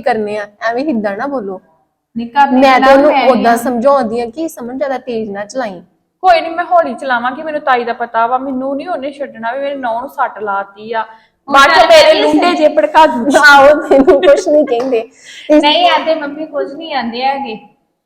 ਕਰਨੇ ਆ ਐਵੇਂ ਹਿੱਦਾਂ ਨਾ ਬੋਲੋ। ਨਿੱਕਾ ਮੈਂ ਤਾਂ ਉਹਨੂੰ ਉਦਾਂ ਸਮਝਾਉਂਦੀ ਆ ਕਿ ਸਮਝ ਜ਼ਿਆਦਾ ਤੇਜ਼ ਨਾ ਚਲਾਈ। ਕੋਈ ਨਹੀਂ ਮੈਂ ਹੌਲੀ ਚਲਾਵਾਂਗੀ ਮੈਨੂੰ ਤਾਈ ਦਾ ਪਤਾ ਵਾ ਮੈਨੂੰ ਨਹੀਂ ਉਹਨੇ ਛੱਡਣਾ ਵੀ ਮੇਰੇ ਨੌਂ ਨੂੰ ਸੱਟ ਲਾਤੀ ਆ। ਬਾਅਦ ਚ ਮੇਰੇ ਲੁੰਡੇ ਜੇ ਭੜਕਾ ਦੂ। ਆਓ ਤੈਨੂੰ ਕੁਛ ਨਹੀਂ ਕਹਿੰਦੇ। ਨਹੀਂ ਆਂਦੇ ਮੰਮੀ ਕੁਝ ਨਹੀਂ ਆਂਦੇ ਹੈਗੇ।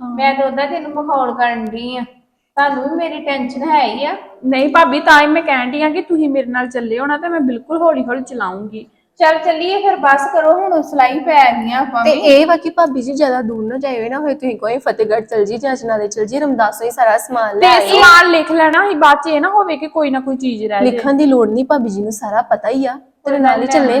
ਮੈਂ ਤਾਂ ਉਹਦਾ ਤੈਨੂੰ ਮਖੌਲ ਕਰਨ ਦੀ ਆ। ਤੁਹਾਨੂੰ ਵੀ ਮੇਰੀ ਟੈਨਸ਼ਨ ਹੈ ਹੀ ਆ। ਨਹੀਂ ਭਾਬੀ ਤਾਂ ਹੀ ਮੈਂ ਕਹਿਣ ਡਈ ਆ ਕਿ ਤੁਸੀਂ ਮੇਰੇ ਨਾਲ ਚੱਲੇ ਹੋਣਾ ਤੇ ਮੈਂ ਬਿਲਕੁਲ ਹੌਲੀ ਹੌਲੀ ਚਲਾਉਂਗੀ। ਚੱਲ ਚੱਲੀਏ ਫਿਰ ਬਸ ਕਰੋ ਹੁਣ ਸਲਾਈ ਪੈ ਗਈਆਂ ਆਪਾਂ ਤੇ ਵੀ। ਇਹ ਵਾ ਕਿ ਭਾਬੀ ਜੀ ਜ਼ਿਆਦਾ ਦੂਰ ਨਾ ਜਾਇਓ ਨਾ ਹੋਏ ਤੁਸੀਂ ਕੋਈ ਫਤਿਹਗੜ੍ਹ ਚਲ ਜੀ ਜਾਂ ਅਜਨਾਲੇ ਚਲ ਜੀ ਰਮਦਾਸੋਂ ਹੀ ਸਾਰਾ ਸਮਾਨ ਤੇ ਲੈ ਆਇਓ। ਸਮਾਨ ਲਿਖ ਲੈਣਾ ਸੀ ਬਾਅਦ ਚ ਇਹ ਨਾ ਹੋਵੇ ਕਿ ਕੋਈ ਨਾ ਕੋਈ ਚੀਜ਼ ਰਹਿ ਜਾਏ ਲਿਖਣ ਦੀ ਲੋੜ ਨਹੀਂ ਭਾਬੀ ਜੀ ਨੂੰ ਸਾਰਾ ਪਤਾ ਹੀ ਆ ਤੇਰੇ ਨਾਲ ਹੀ ਚੱਲੇ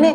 ਨੇ।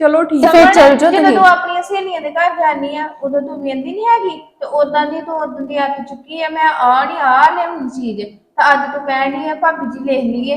ਚਲੋ ਠੀਕ ਤੇ ਆ ਫਿਰ ਚੱਲ ਜਾਓ ਜਦੋਂ ਤੁਸੀਂ। ਤੂੰ ਆਪਣੀਆਂ ਸਹੇਲੀਆਂ ਦੇ ਘਰ ਜਾਨੀ ਆ ਉਦੋਂ ਤੂੰ ਵੇਂਦੀ ਨਹੀਂ ਹੈਗੀ? ਤੇ ਉਦਾਂ ਦੀ ਤੂੰ ਉਦੋਂ ਦੀ ਅੱਤ ਚੁੱਕੀ ਆ ਮੈਂ ਆ ਨਹੀਂ ਆ ਲਿਆਉਣੀ ਚੀਜ਼। ਤਾਂ ਅੱਜ ਤੂੰ ਕਹਿਣੀ ਆ ਭਾਬੀ ਜੀ ਲਿਖ ਲਈਏ।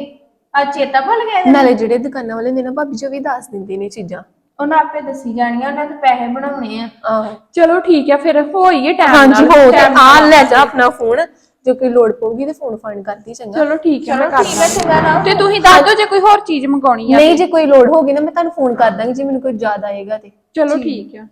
ਚੇਤਾ ਭੁੱਲ ਗਿਆ ਇਹਦਾ? ਨਾਲੇ ਜਿਹੜੇ ਦੁਕਾਨਾਂ ਵਾਲੇ ਨੇ ਨਾ ਭਾਬੀ ਜੀ ਉਹ ਵੀ ਦੱਸ ਦਿੰਦੇ ਨੇ ਚੀਜ਼ਾਂ। ਉਹਨਾਂ ਆਪੇ ਦੱਸੀ ਜਾਣੀਆਂ ਉਹਨਾਂ ਦੇ ਪੈਸੇ ਬਣਾਉਣੇ ਆ। ਆਹੋ। ਚਲੋ ਠੀਕ ਆ ਫਿਰ ਹੋਈਏ ਟਾਈਮ ਹਾਂਜੀ ਹੋ ਤੇ ਆ ਲੈ ਜਾ ਆਪਣਾ ਫੋਨ ਜੇ ਕੋਈ ਲੋੜ ਪਊਗੀ ਤੇ ਫੋਨ ਫਾਨ ਕਰਦੀ ਚੰਗਾ। ਚਲੋ ਠੀਕ ਆ ਮੈਂ ਕਰ ਠੀਕ ਹੈ ਚੰਗਾ ਨਾ ਤੇ ਤੁਸੀਂ ਦੱਸ ਦਿਓ ਜੇ ਕੋਈ ਹੋਰ ਚੀਜ਼ ਮੰਗਾਉਣੀ ਆ। ਨਹੀਂ ਜੇ ਕੋਈ ਲੋੜ ਹੋਗੀ ਨਾ ਮੈਂ ਤੁਹਾਨੂੰ ਫੋਨ ਕਰ ਦਾਂਗੀ ਜੇ ਮੈਨੂੰ ਕੋਈ ਯਾਦ ਆਏਗਾ ਤੇ। ਚਲੋ ਠੀਕ ਆ।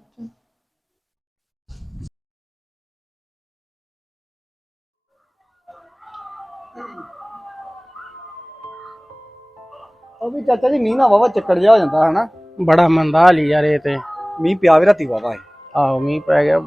ਉਹ ਵੀ ਚਾਚਾ ਜੀ ਮੀਂਹ ਨਾ ਵਾਵਾ ਚੱਕੜ ਜਿਹਾ ਹੋ ਜਾਂਦਾ ਹਨਾ। ਬੜਾ ਮੰਦਾ ਹਾਲੀ ਯਾਰ ਇਹ ਤੇ। ਮੀਂਹ ਪਿਆ ਵੀ ਰਾਤੀ ਵਾਵਾ ਹੈ ਆਹੋ ਮੀਂਹ ਪੈ ਗਿਆ।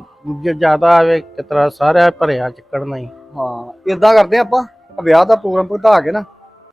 ਜੇ ਜ਼ਿਆਦਾ ਆਵੇ ਕਿਤਰਾ ਸਾਰਾ ਭਰਿਆ ਚਿੱਕੜ ਨਹੀਂ ਹਾਂ। ਇਦਾਂ ਕਰਦੇ ਆਪਾਂ ਵਿਆਹ ਦਾ ਪ੍ਰੋਗਰਾਮ ਭੁਗਤਾ ਕੇ ਨਾ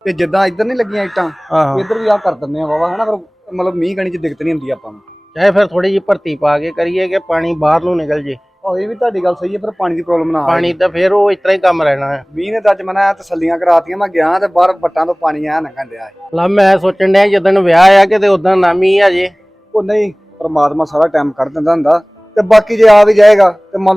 ਤੇ ਜਿੱਦਾਂ ਇੱਧਰ ਨਹੀਂ ਲੱਗੀਆਂ ਇੱਟਾਂ ਆਹੋ। ਇੱਧਰ ਵੀ ਆ ਕਰ ਦਿੰਦੇ ਆ ਵਾਵਾ ਹਨਾ ਪਰ ਮਤਲਬ ਮੀਂਹ ਕਣੀ ਚ ਦਿੱਕਤ ਨਹੀਂ ਹੁੰਦੀ ਆਪਾਂ ਨੂੰ। ਚਾਹੇ ਫਿਰ ਥੋੜੀ ਜਿਹੀ ਭਰਤੀ ਪਾ ਕੇ ਕਰੀਏ ਕਿ ਪਾਣੀ ਬਾਹਰ ਨੂੰ ਨਿਕਲ ਜੇ। ਉਹ ਇਹ ਵੀ ਤੁਹਾਡੀ ਗੱਲ ਸਹੀ ਹੈ ਪਰ ਪਾਣੀ ਦੀ ਪ੍ਰੋਬਲਮ ਨਾ ਆਵੇ ਪਾਣੀ ਤਾਂ ਫਿਰ ਉਹ ਇਸ ਤਰ੍ਹਾਂ ਹੀ ਕੰਮ ਰਹਿਣਾ ਹੈ। ਮੀਂਹ ਨੇ ਤਾਂ ਅੱਜ ਮਨਾ ਤਸੱਲੀਆਂ ਕਰਾਤੀਆਂ ਮੈਂ ਗਿਆ ਤੇ ਬਾਹਰ ਵੱਟਾਂ ਤੋਂ ਪਾਣੀ ਆਇਆ ਲੰਘਣ ਡਿਆ ਸੀ। ਲਾ ਮੈਂ ਸੋਚਣ ਡਿਆ ਜਦੋਂ ਵਿਆਹ ਆ ਕਿਤੇ ਉਦਾਂ ਨਾਮੀ ਆ ਜੇ। ਉਹ ਨਹੀਂ ਪਰਮਾਤਮਾ ਸਾਰਾ ਟਾਈਮ ਕੱਢ ਦਿੰਦਾ ਹੁੰਦਾ। ਤੇ ਬਾਕੀ ਜੇ ਆ ਵੀ ਜਾਏਗਾ ਤੇ ਮੰਨ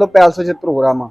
ਲਓ ਪੈਲਸ 'ਚ ਪ੍ਰੋਗਰਾਮ ਆ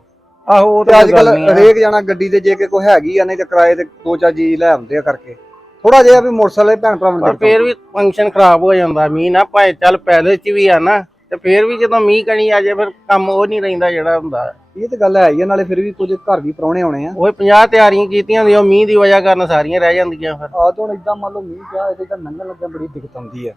ਆਹੋ ਉਹ ਤੇ ਅੱਜ ਕੱਲ ਆ। ਹਰੇਕ ਜਾਣਾ ਗੱਡੀ ਤੇ ਜੇ ਕਿ ਕੋਈ ਹੈਗੀ ਆ ਨਹੀਂ ਤੇ ਕਿਰਾਏ ਤੇ ਦੋ ਚਾਰ ਜੀ ਲੈ ਆਉਂਦੇ ਆ ਕਰਕੇ। ਥੋੜਾ ਜਿਹਾ ਵੀ ਮੋਟਰਸਾਈਕਲ ਭੈਣ ਭਰਾਵਾਂ ਨੂੰ ਪਰ ਫਿਰ ਵੀ ਫੰਕਸ਼ਨ ਖਰਾਬ ਹੋ ਜਾਂਦਾ ਮੀਂਹ ਨਾ ਭਾਵੇਂ ਚੱਲ ਪੈਦੇ ਚ ਵੀ ਆ ਨਾ। ਤੇ ਫਿਰ ਵੀ ਜਦੋਂ ਮੀਂਹ ਕਣੀ ਆ ਜੇ ਫਿਰ ਕੰਮ ਉਹ ਨਹੀਂ ਰਹਿੰਦਾ ਜਿਹੜਾ ਹੁੰਦਾ। ਇਹ ਤੇ ਗੱਲ ਹੈ ਹੀ ਆ ਨਾਲੇ ਫਿਰ ਵੀ ਕੁਝ ਘਰ ਵੀ ਪ੍ਰਾਹੁਣੇ ਆਉਣੇ ਆ। ਉਹ 50 ਤਿਆਰੀਆਂ ਕੀਤੀਆਂ ਹੁੰਦੀਆਂ ਉਹ ਮੀਂਹ ਦੀ ਵਜ੍ਹਾ ਕਾਰਨ ਸਾਰੀਆਂ ਰਹਿ ਜਾਂਦੀਆਂ ਫਿਰ। ਆ ਤੋਂ ਇਦਾਂ ਮੰਨ ਲਓ ਮੀਂਹ ਪਿਆ ਇਹਦੇ ਤਾਂ ਲੰਘਣ ਲੱਗਿਆ ਬੜੀ ਦਿੱਕਤ ਆਉਂਦੀ ਆ।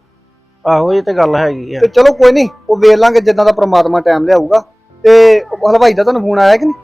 ਆਹੋ ਇਹ ਤੇ ਗੱਲ ਹੈਗੀ ਆ। ਤੇ ਚਲੋ ਕੋਈ ਨਹੀਂ ਉਹ ਵੇਖ ਲਾਂਗੇ ਜਿੱਦਾਂ ਦਾ ਪ੍ਰਮਾਤਮਾ ਟਾਈਮ ਲਿਆਊਗਾ। ਤੇ ਉਹ ਹਲਵਾਈ ਦਾ ਤੁਹਾਨੂੰ ਫੋਨ ਆਇਆ ਕਿ ਨਹੀਂ?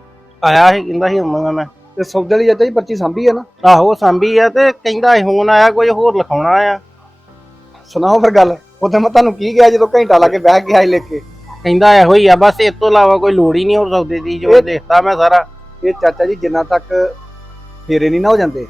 ਆਇਆ ਸੀ ਕਹਿੰਦਾ ਸੀ ਆਉਂਗਾ ਮੈਂ ਤੇ ਸੌਦੇ ਵਾਲੀ ਚਾਚਾ ਜੀ ਪਰਚੀ ਸਾਂਭੀ ਆ ਨਾ? ਆਹੋ ਸਾਂਭੀ ਆ ਤੇ ਕਹਿੰਦਾ ਸੀ ਹੁਣ ਆਇਆ ਕੁਝ ਹੋਰ ਲਿਖਾਉਣਾ ਆ। ਸੁਣਾਓ ਫਿਰ ਗੱਲ। ਉਦੋਂ ਮੈਂ ਤੁਹਾਨੂੰ ਕੀ ਕਿਹਾ ਜਦੋਂ ਘੰਟਾ ਲਾ ਕੇ ਬਹਿ ਗਿਆ ਸੀ ਲੈ ਕੇ ਕਹਿੰਦਾ ਇਹੋ ਹੀ ਆ ਬਸ ਇਸ ਤੋਂ ਇਲਾਵਾ ਕੋਈ ਲੋੜ ਹੀ ਨਹੀਂ ਹੋਰ ਸੌਦੇ ਦੀ ਜੋ ਇਹ- ਦੇਖਤਾ ਮੈਂ ਸਾਰਾ। ਇਹ ਚਾਚਾ ਜੀ ਜਿੰਨਾ ਤੱਕ ਫੇਰੇ ਨਹੀਂ ਨਾ ਹੋ ਜਾਂਦੇ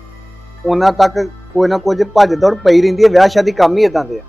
ਉਹਨਾਂ ਤੱਕ ਕੋਈ ਨਾ ਕੁਝ ਭੱਜ ਦੌੜ ਪਈ ਰਹਿੰਦੀ ਹੈ ਵਿਆਹ ਸ਼ਾਦੀ ਕੰਮ ਹੀ ਇਦਾਂ ਦੇ ਆ।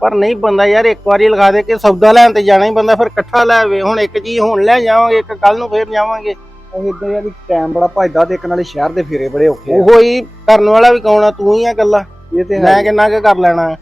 ਪਰ ਨਹੀਂ ਬੰਦਾ ਯਾਰ ਇੱਕ ਵਾਰੀ ਲਗਾ ਦੇ ਕਿ ਸੌਦਾ ਲੈਣ ਤੇ ਜਾਣਾ ਹੀ ਬੰਦਾ ਫਿਰ ਇਕੱਠਾ ਲੈ ਆਵੇ। ਹੁਣ ਇੱਕ ਚੀਜ਼ ਹੁਣ ਲੈ ਜਾਵਾਂਗੇ ਇੱਕ ਕੱਲ ਨੂੰ ਫੇਰ ਜਾਵਾਂਗੇ। ਉਹ ਇਦਾਂ ਆ ਵੀ ਟਾਈਮ ਬੜਾ ਭੱਜਦਾ ਤੇ ਇੱਕ ਨਾਲੇ ਸ਼ਹਿਰ ਦੇ ਫੇਰੇ ਬੜੇ ਔਖੇ ਆ। ਉਹੋ ਹੀ ਕਰਨ ਵਾਲਾ ਵੀ ਕੌਣ ਆ ਤੂੰ ਹੀ ਆ ਗੱਲਾਂ ਇਹ ਤੇ ਮੈਂ ਕਿੰਨਾ ਕੁ ਕਰ ਲੈਣਾ।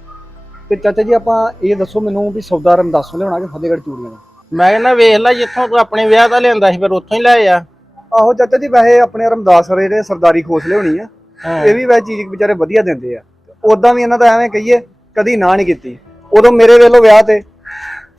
ਤੇ ਚਾਚਾ ਜੀ ਆਪਾਂ ਇਹ ਦੱਸੋ ਮੈਨੂੰ ਵੀ ਸੌਦਾ ਰਮਦਾਸੋਂ ਲਿਆਉਣਾ ਕਿ ਫਤਿਹਗੜ੍ਹ ਚੂੜੀਆਂ ਦਾ? ਮੈਂ ਕਹਿੰਦਾ ਵੇਖ ਲੈ ਜਿੱਥੋਂ ਤੂੰ ਆਪਣੇ ਵਿਆਹ ਦਾ ਲਿਆਂਦਾ ਸੀ ਫਿਰ ਉੱਥੋਂ ਹੀ ਲੈ ਆ। ਆਹੋ ਚਾਚਾ ਜੀ ਵੈਸੇ ਆਪਣੇ ਰਮਦਾਸ ਵਾਲੇ ਜਿਹੜੇ ਸਰਦਾਰੀ ਖੋਸਲੇ ਹੋਣੀ ਆ ਹਾਂ। ਇਹ ਵੀ ਵੈਸੇ ਚੀਜ਼ ਵਿਚਾਰੇ ਵਧੀਆ ਦਿੰਦੇ ਆ। ਉਦਾਂ ਵੀ ਇਹਨਾਂ ਦਾ ਐਵੇਂ ਕਹੀਏ ਕਦੀ ਨਾ ਨਹੀਂ ਕੀਤੀ। ਉਦੋਂ ਮੇਰੇ ਵੇਲੋਂ ਵਿਆਹ ਤੇ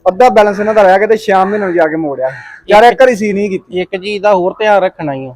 ਅੱਧਾ ਬੈਲੈਂਸ ਇਹਨਾਂ ਦਾ ਰਹਿ ਗਿਆ ਤੇ ਸ਼ਾਮ ਮਹੀਨੇ ਨੂੰ ਜਾ ਕੇ ਮੋੜਿਆ। ਯਾਰ ਇੱਕ ਵਾਰੀ ਸੀ ਨਹੀਂ ਕੀਤੀ। ਇੱਕ ਚੀਜ਼ ਦਾ ਹੋਰ ਧਿਆਨ ਰੱਖਣਾ ਹੀ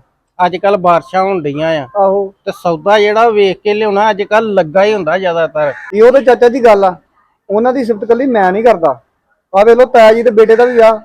ਅੱਜ ਕੱਲ ਬਾਰਿਸ਼ਾਂ ਹੋਣ ਡਈਆਂ ਆ। ਆਹੋ। ਤੇ ਸੌਦਾ ਜਿਹੜਾ ਉਹ ਵੇਖ ਕੇ ਲਿਆਉਣਾ ਅੱਜ ਕੱਲ ਲੱਗਾ ਹੀ ਹੁੰਦਾ ਜ਼ਿਆਦਾਤਰ। ਇਹ ਉਹਦੇ ਚਾਚਾ ਜੀ ਗੱਲ ਆ। ਉਹਨਾਂ ਦੀ ਸਿਫਤ ਕੱਲੀ ਮੈਂ ਨਹੀਂ ਕਰਦਾ। ਆ ਵੇਖ ਲੋ ਤਾਇਆ ਜੀ ਦੇ ਬੇਟੇ ਦਾ ਵੀ ਵਿਆਹ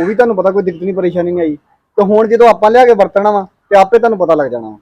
ਉਹ ਵੀ ਤੁਹਾਨੂੰ ਪਤਾ ਕੋਈ ਦਿੱਕਤ ਨਹੀਂ ਪਰੇਸ਼ਾਨੀ ਨਹੀਂ ਆਈ। ਤੇ ਹੁਣ ਜਦੋਂ ਆਪਾਂ ਲਿਆ ਕੇ ਵਰਤਣਾ ਵਾ ਤੇ ਆਪੇ ਤੁਹਾਨੂੰ ਪਤਾ ਲੱਗ ਜਾਣਾ ਵਾ।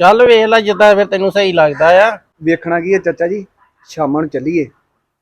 ਚੱਲ ਵੇਖ ਲੈ ਜਿੱਦਾਂ ਫਿਰ ਤੈਨੂੰ ਸਹੀ ਲੱਗਦਾ ਆ। ਵੇਖਣਾ ਕੀ ਹੈ ਚਾਚਾ ਜੀ ਸ਼ਾਮਾਂ ਨੂੰ ਚੱਲੀਏ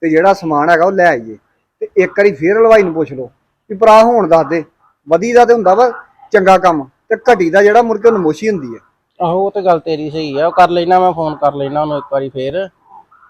ਤੇ ਜਿਹੜਾ ਸਮਾਨ ਹੈਗਾ ਉਹ ਲੈ ਆਈਏ। ਤੇ ਇੱਕ ਵਾਰੀ ਫੇਰ ਹਲਵਾਈ ਨੂੰ ਪੁੱਛ ਲਓ ਵੀ ਭਰਾ ਹੋਣ ਦੱਸ ਦੇ। ਵਧੀ ਦਾ ਤੇ ਹੁੰਦਾ ਵਾ ਚੰਗਾ ਕੰਮ। ਤੇ ਘਟੀ ਦਾ ਜਿਹੜਾ ਮੁੜ ਕੇ ਨਮੋਸ਼ੀ ਹੁੰਦੀ ਹੈ ਆਹੋ ਉਹ ਤੇ ਗੱਲ ਤੇਰੀ ਸਹੀ ਆ। ਉਹ ਕਰ ਲੈਣਾ ਮੈਂ ਫੋਨ ਕਰ ਲੈਣਾ ਉਹਨੂੰ ਇੱਕ ਵਾਰੀ ਫੇਰ।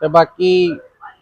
ਤੇ ਬਾਕੀ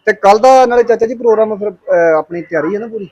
ਤੇ ਕੱਲ ਦਾ ਨਾਲੇ ਚਾਚਾ ਜੀ ਪ੍ਰੋਗਰਾਮ ਫਿਰ ਅਹ, ਆਪਣੀ ਤਿਆਰੀ ਹੈ ਨਾ ਪੂਰੀ?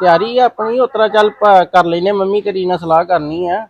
ਤਿਆਰੀ ਆ ਆਪਣੀ ਉਤਰਾ ਚੱਲ ਪ- ਕਰ ਲੈਨੇ ਮੰਮੀ ਤੇਰੀ ਨਾਲ ਸਲਾਹ ਕਰਨੀ ਆ।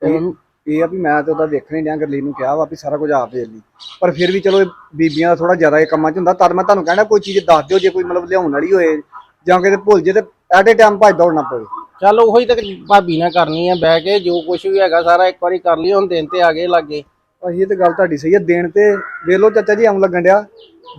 ਤੇ ਮੰਮੀ- ਇਹ ਆ ਵੀ ਮੈਂ ਤੇ ਉਹਦਾ ਵੇਖਣ ਹੀ ਡਿਆ ਗਰਲੀਨ ਨੂੰ ਕਿਹਾ ਵਾ ਵੀ ਸਾਰਾ ਕੁਝ ਆਪ ਵੇਖ ਲਈ। ਪਰ ਫਿਰ ਵੀ ਚਲੋ ਇਹ ਬੀਬੀਆਂ ਦਾ ਥੋੜਾ ਜ਼ਿਆਦਾ ਇਹ ਕੰਮਾਂ 'ਚ ਹੁੰਦਾ। ਤਦ ਮੈਂ ਤੁਹਾਨੂੰ ਕਹਿਣਾ ਕੋਈ ਚੀਜ਼ ਦੱਸ ਦਿਓ ਜੇ ਕੋਈ ਮਤਲਬ ਲਿਆਉਣ ਵਾਲੀ ਹੋਏ ਜਾਂ ਕਿਤੇ ਭੁੱਲ ਜੇ ਤੇ ਐਟ ਏ ਟਾਈਮ ਭੱਜ ਦੌੜਨਾ ਪਵੇ। ਚੱਲ ਉਹੀ ਤੇ ਭਾਬੀ ਨਾਲ ਕਰਨੀ ਆ ਬਹਿ ਕੇ ਜੋ ਕੁਝ ਵੀ ਹੈਗਾ ਸਾਰਾ ਇੱਕ ਵਾਰੀ ਕਰ ਲਈ ਹੁਣ ਦਿਨ ਤੇ ਆ ਗਏ ਲਾਗੇ। ਆਹੀ ਇਹ ਤੇ ਗੱਲ ਤੁਹਾਡੀ ਸਹੀ ਹੈ। ਦੇਣ ਤੇ ਵੇਖ ਲਓ ਚਾਚਾ ਜੀ ਆਉਂ ਲੱਗਣ ਡਿਆ।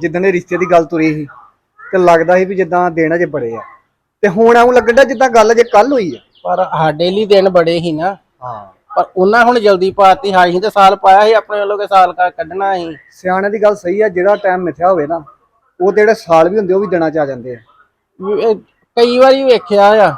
ਜਿੱਦਣ ਇਹ ਰਿਸ਼ਤੇ ਦੀ ਗੱਲ ਤੁਰੀ ਸੀ ਤੇ ਲੱਗਦਾ ਸੀ ਵੀ ਜਿੱਦਾਂ ਦੇਣ ਅਜੇ ਬੜੇ ਆ। ਤੇ ਹੁਣ ਆਉਂ ਲੱਗਣ ਡਿਆ ਜਿੱਦਾਂ ਗੱਲ ਅਜੇ ਕੱਲ ਹੋਈ ਆ। ਪਰ ਸਾਡੇ ਲਈ ਦਿਨ ਬੜੇ ਹੀ ਨਾ। ਹਾਂ। ਪਰ ਉਹਨਾਂ ਹੁਣ ਜਲਦੀ ਪਾਤੀ ਹਾਂ ਅਸੀਂ ਤੇ ਸਾਲ ਪਾਇਆ ਸੀ ਆਪਣੇ ਵੱਲੋਂ ਕਿ ਸਾਲ ਕਾ ਕੱਢਣਾ ਸੀ। ਸਿਆਣੇ ਦੀ ਗੱਲ ਸਹੀ ਆ ਜਿਹੜਾ ਟਾਈਮ ਮਿਥਿਆ ਹੋਵੇ ਨਾ ਉਹ ਤੇ ਜਿਹੜੇ ਸਾਲ ਵੀ ਹੁੰਦੇ ਉਹ ਵੀ ਦਿਨਾਂ 'ਚ ਆ ਜਾਂਦੇ ਆ। ਵੀ ਇਹ ਕਈ ਵਾਰੀ ਵੇਖਿਆ ਆ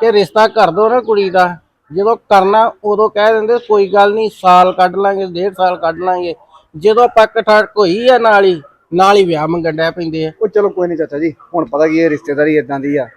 ਕਿ ਰਿਸ਼ਤਾ ਕਰ ਦੋ ਨਾ ਕੁੜੀ ਦਾ। ਜਦੋਂ ਕਰਨਾ ਉਦੋਂ ਕਹਿ ਦਿੰਦੇ ਕੋਈ ਗੱਲ ਨਹੀਂ ਸਾਲ ਕੱਢ ਲਾਂਗੇ ਡੇਢ ਸਾਲ ਕੱਢ ਲਾਂਗੇ। ਜਦੋਂ ਪੱਕ ਠਾਕ ਹੋਈ ਆ ਨਾਲ ਹੀ ਨਾਲ ਹੀ ਵਿਆਹ ਮੰਗਣ ਡੈ ਪੈਂਦੇ ਆ। ਉਹ ਚਲੋ ਕੋਈ ਨਹੀਂ ਚਾਚਾ ਜੀ ਹੁਣ ਪਤਾ ਕੀ ਇਹ ਰਿਸ਼ਤੇਦਾਰੀ ਇਦਾਂ ਦੀ ਆ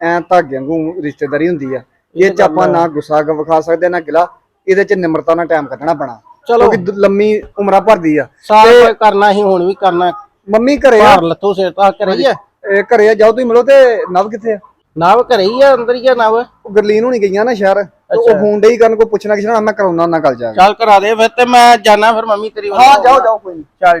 ਐ ਧਾਗੇ ਵਾਂਗੂ ਰਿਸ਼ਤੇਦਾਰੀ ਹੁੰਦੀ ਆ। ਇਹ ਚ ਆਪਾਂ ਨਾ ਗੁੱਸਾ ਵਿਖਾ ਸਕਦੇ ਨਾ ਗਿਲਾ ਇਹਦੇ ਚ ਨਿਮਰਤਾ ਨਾਲ ਟਾਈਮ ਕੱਢਣਾ ਪੈਣਾ। ਚਲੋ। ਲੰਮੀ ਉਮਰਾਂ ਭਰਦੀ ਆ। ਸਾਲ ਕਰਨਾ ਹੀ ਹੁਣ ਵੀ ਕਰਨਾ। ਮੰਮੀ ਘਰੇ ਆ। ਲੱਥੋ ਸਿਰ ਤਾਂ ਘਰੇ ਆ। ਇਹ ਘਰੇ ਆ ਜਾਓ ਤੁਸੀਂ ਮਿਲੋ ਤੇ ਨਵ ਕਿੱਥੇ ਆ? ਨਵ ਘਰੇ ਹੀ ਆ ਅੰਦਰ ਹੀ ਆ ਨਵ। ਉਹ ਗਰਲੀਨ ਹੋਣੀ ਗਈਆਂ ਨਾ ਸ਼ਹਿਰ। ਉਹ ਅੱਛਾ। ਫੋਨ ਦੇ ਹੀ ਕਰਨ ਕੋਈ ਪੁੱਛਣਾ ਕਿਸੇ ਨਾਲ ਮੈਂ ਕਰਾਉਣਾ ਉਹਨਾਂ ਗੱਲ ਜਾ ਕੇ। ਚੱਲ ਕਰਾ ਦੇ ਫਿਰ ਤੇ ਮੈਂ ਜਾਣਾ ਫਿਰ ਮੰਮੀ ਤੇਰੀ। ਹਾਂ ਜਾਓ ਜਾਓ ਕੋਈ ਨੀ। ਚੱਲ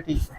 ਠੀਕ ਹੈ।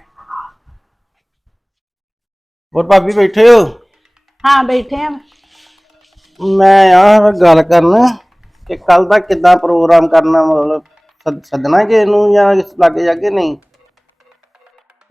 ਹੋਰ ਭਾਬੀ ਬੈਠੇ ਹੋ? ਹਾਂ ਬੈਠੇ ਆ। ਮੈਂ ਆ ਗੱਲ ਕਰਨ ਕਿ ਕੱਲ ਦਾ ਕਿੱਦਾਂ ਪ੍ਰੋਗਰਾਮ ਕਰਨਾ ਮਤਲਬ ਸੱਦ- ਸੱਦਣਾ ਕਿ ਇਹਨੂੰ ਜਾਂ ਲੱਗੇ ਜਾ ਕੇ ਨਹੀਂ?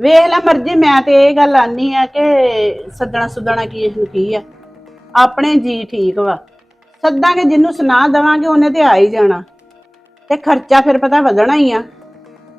ਵੇਖ ਲੈ ਮਰਜ਼ੀ ਮੈਂ ਤੇ ਇਹ ਗੱਲ ਆਨੀ ਆ ਕਿ ਸੱਦਣਾ ਸੁੱਦਣਾ ਕੀ ਇਹਨੂੰ ਕੀ ਆ। ਆਪਣੇ ਜੀ ਠੀਕ ਵਾ। ਸੱਦਾਂਗੇ ਜਿੰਨੂੰ ਸੁਣਾ ਦਵਾਂਗੇ ਉਹਨੇ ਤੇ ਆ ਹੀ ਜਾਣਾ। ਤੇ ਖਰਚਾ ਫਿਰ ਪਤਾ ਵਧਣਾ ਹੀ ਆ।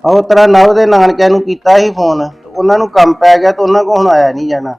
ਉਹ ਤੇਰਾ ਨਵ ਦੇ ਨਾਨਕਿਆਂ ਨੂੰ ਕੀਤਾ ਸੀ ਫੋਨ ਤੇ ਉਹਨਾਂ ਨੂੰ ਕੰਮ ਪੈ ਗਿਆ ਤੇ ਉਹਨਾਂ ਕੋ ਹੁਣ ਆਇਆ ਨਹੀਂ ਜਾਣਾ।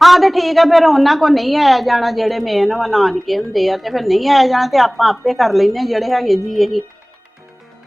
ਹਾਂ ਤੇ ਠੀਕ ਆ ਫਿਰ ਉਹਨਾਂ ਕੋ ਨਹੀਂ ਆਇਆ ਜਾਣਾ ਜਿਹੜੇ ਮੇਨ ਵਾ ਨਾਨਕੇ ਹੁੰਦੇ ਆ ਤੇ ਫਿਰ ਨਹੀਂ ਆਇਆ ਜਾਣਾ ਤੇ ਆਪਾਂ ਆਪੇ ਕਰ ਲੈਨੇ ਆ ਜਿਹੜੇ ਹੈਗੇ ਜੀ ਇਹੀ।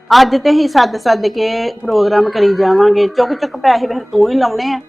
ਅੱਜ ਤੇ ਹੀ ਸੱਦ ਸੱਦ ਕੇ ਪ੍ਰੋਗਰਾਮ ਕਰੀ ਜਾਵਾਂਗੇ। ਚੁੱਕ ਚੁੱਕ ਪੈਸੇ ਫਿਰ ਤੂੰ ਹੀ ਲਾਉਣੇ ਆ।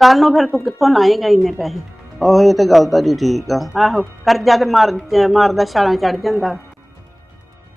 ਕੱਲ ਨੂੰ ਫਿਰ ਤੂੰ ਕਿੱਥੋਂ ਲਾਏਗਾ ਇੰਨੇ ਪੈਸੇ? ਉਹ ਇਹ ਤੇ ਗੱਲ ਤੁਹਾਡੀ ਠੀਕ ਆ। ਆਹੋ ਕਰਜ਼ਾ ਤੇ ਮਾਰ ਮਾਰਦਾ ਛਾਲਾਂ ਚੜ ਜਾਂਦਾ।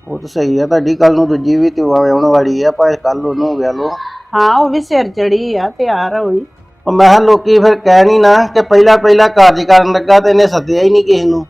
ਉਹ ਤਾਂ ਸਹੀ ਆ ਤੁਹਾਡੀ ਕੱਲ ਨੂੰ ਦੂਜੀ ਵੀ ਤੇ ਆਉਣ ਵਾਲੀ ਆ ਭਾਵੇਂ ਕੱਲ ਉਹਨੂੰ ਹੋ ਗਿਆ ਲੋ ਹਾਂ ਉਹ ਵੀ ਸਿਰ ਚੜੀ ਆ ਤਿਆਰ ਹੋਈ ਉਹ ਮੈਂ ਕਿਹਾ ਲੋਕੀ ਫਿਰ ਕਹਿ ਨਹੀਂ ਨਾ ਕਿ ਪਹਿਲਾ ਪਹਿਲਾ ਕਾਰਜ ਕਰਨ ਲੱਗਾ ਤੇ ਇਹਨੇ ਸੱਦਿਆ ਹੀ ਨਹੀਂ ਕਿਸੇ ਨੂੰ।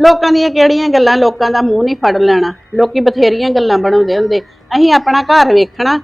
ਲੋਕਾਂ ਦੀਆਂ ਕਿਹੜੀਆਂ ਗੱਲਾਂ ਲੋਕਾਂ ਦਾ ਮੂੰਹ ਨਹੀਂ ਫੜ ਲੈਣਾ। ਲੋਕੀ ਬਥੇਰੀਆਂ ਗੱਲਾਂ ਬਣਾਉਂਦੇ ਹੁੰਦੇ। ਅਸੀਂ ਆਪਣਾ ਘਰ ਵੇਖਣਾ।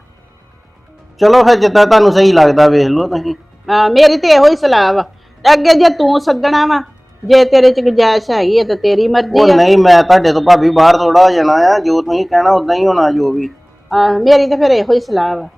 ਚਲੋ ਫਿਰ ਜਿੱਦਾਂ ਤੁਹਾਨੂੰ ਸਹੀ ਲੱਗਦਾ ਵੇਖ ਲਓ ਤੁਸੀਂ। ਅਹ ਮੇਰੀ ਤੇ ਇਹੋ ਹੀ ਸਲਾਹ ਵਾ। ਤੇ ਅੱਗੇ ਜੇ ਤੂੰ ਸੱਦਣਾ ਵਾ ਜੇ ਤੇਰੇ ਚ ਗੁੰਜਾਇਸ਼ ਹੈਗੀ ਹੈ ਤਾਂ ਤੇਰੀ ਉਹ ਮਰਜ਼ੀ ਆ। ਨਹੀਂ ਮੈਂ ਤੁਹਾਡੇ ਤੋਂ ਭਾਬੀ ਬਾਹਰ ਥੋੜਾ ਹੋ ਜਾਣਾ ਆ ਜੋ ਤੁਸੀਂ ਕਹਿਣਾ ਉਦਾਂ ਹੀ ਹੋਣਾ ਜੋ ਵੀ। ਆਹ, ਮੇਰੀ ਤੇ ਫਿਰ ਇਹੋ ਹੀ ਸਲਾਹ ਵਾ।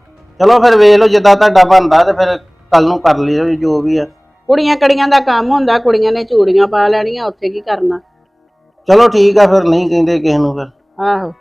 ਚਲੋ ਫਿਰ ਵੇਖ ਲਓ ਜਿੱਦਾਂ ਤੁਹਾਡਾ ਬਣਦਾ ਤੇ ਫਿਰ ਕੱਲ ਨੂੰ ਕਰ ਲਿਓ ਜੋ ਵੀ ਆ। ਕੁੜੀਆਂ ਕੜੀਆਂ ਦਾ ਕੰਮ ਹੁੰਦਾ ਕੁੜੀਆਂ ਨੇ ਚੂੜੀਆਂ ਪਾ ਲੈਣੀਆਂ ਉੱਥੇ ਕੀ ਕਰਨਾ? ਚਲੋ ਠੀਕ ਆ ਫਿਰ ਨਹੀਂ ਕਹਿੰਦੇ ਕਿਸੇ ਨੂੰ ਫਿਰ। ਆਹੋ।